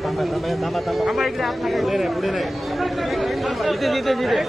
tambah tambah tambah tambah. इथे इथे इथे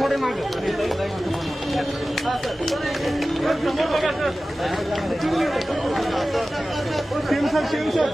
थोडे मागे Shiv sir Shiv sir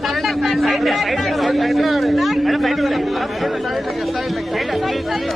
Side side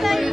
side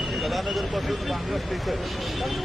कलानगरपासून बांगला स्टेशन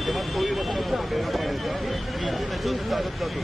तेव्हा तोही रस्ता नव्हता रेल्वे मी इथून याच्यावर चालत जातो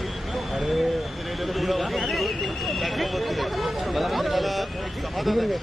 मला एक समाधान आहे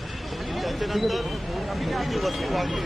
वस्तू वाढली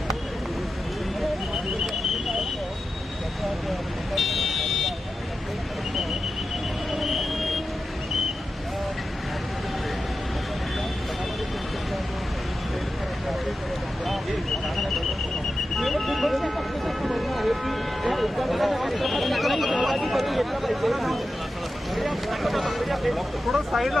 थोडं साईडला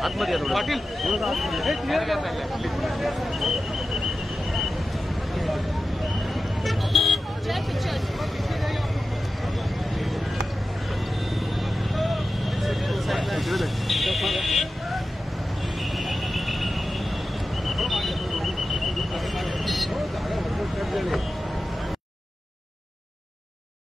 होतं please. आतमध्ये या आतमध्ये या थोडं.